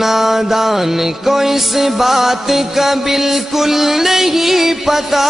नादान को इस बात का बिल्कुल नहीं पता।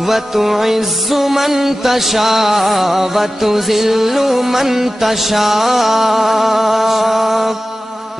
व तो इज्जु मन तशा व तो जिल्लु मन तशा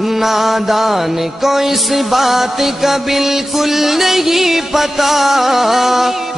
नादान को इस बात का बिल्कुल नहीं पता।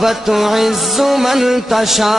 व तो इज्जु मन तशा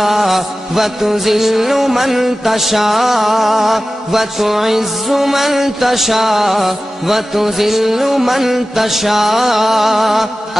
व तो जिल्लु मन तशा व तो इज्जु मन तशा व तो जिल्लु मन तशा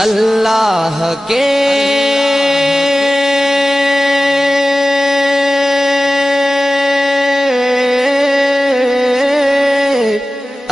अल्लाह के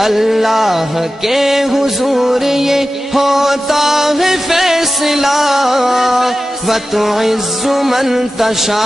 अल्लाह के हुजूर ये होता है फैसला। व तो इज्जु मन तशा,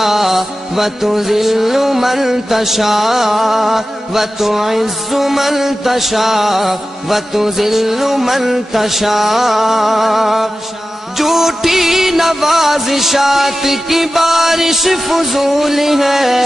व तो जिल्लु मन तशा। व तो इज्जु मन तशा, व तो जिल्लु मन तशा। झूठी नवाजिशात की बारिश फजूल है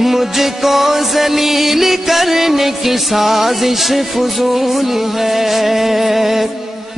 मुझको जलील करने की साजिश फजूल है।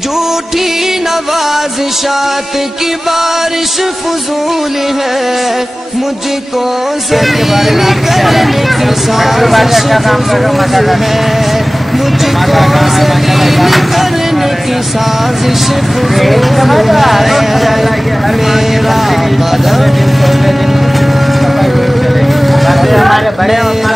झूठी नवाजिशात की बारिश फजूल है। मुझको जलील करने की साजिश फजूल है। मुझको जलील करने की साजिश फजूल है।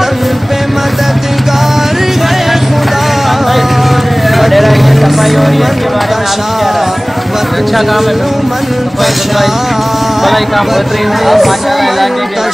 कदम पे मददगार है खुदा बड़े? अच्छा काम है मन सफ़ाई काम बेहतरीन है माशाल्लाह इलाके के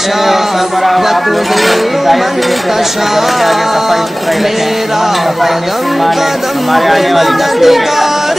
सरबराह आप लोगों को हिदायत भी देते हैं कि आगे सफ़ाई सुथराई रखें मेरा सफ़ाई में कदम हमारे आने वाली नस्लों के मददगार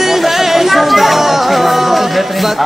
खुदा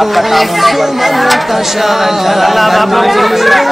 बेहतरीन मन तशा अल्लाह आप लोगों अल्लाह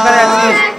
अल्लाह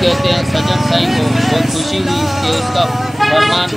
कहते हैं सजन साई को बहुत खुशी हुई कि उसका फरमान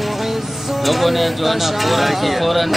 लोगों ने जो है ना फ़ौरन से फ़ौरन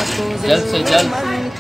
जल्द से जल्द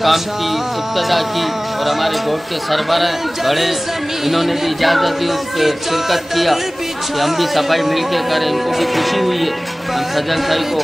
काम की इब्तदा की और हमारे बोर्ड के सरबरा बड़े इन्होंने भी इजाज़त दी उस पर शिरकत किया कि हम भी सफ़ाई मिल के करें इनको भी खुशी हुई है। हम सजन साई को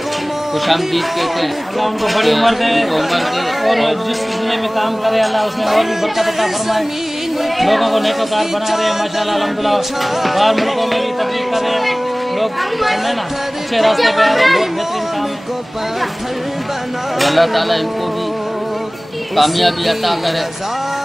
खुश आमदीद कहते हैं अल्लाह उनको बड़ी उम्र दे उम्र दे। और जिस दुनिया में काम करे अल्लाह उसमें और भी बरकत फरमाए। लोगों को नेकोकार बना रहे हैं माशाल्लाह अल्हम्दुलिल्लाह। बाहर मुल्कों में भी तबलीग कर रहे हैं लोग समझे ना अच्छे रास्ते पे आ रहे हैं बहुत बेहतरीन काम है। और अल्लाह ताला इनको भी कामयाबी अता करे।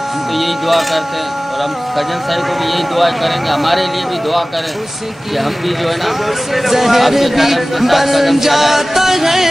हम तो यही दुआ करते हैं। और हम सजन साहब को भी यही दुआ करेंगे। हमारे लिए भी दुआ करें कि हम भी जो है ना बन जाता है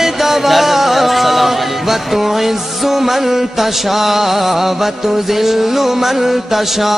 वालेकुम। व तो इज्जु मन तशा व तो जिल्लु मन तशा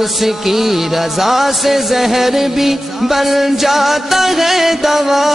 उसकी रजा से जहर भी बन जाता है दवा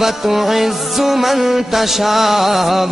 व तो इज्जु मन तशा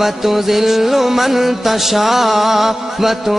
व तो जिल्लु मन तशा व तो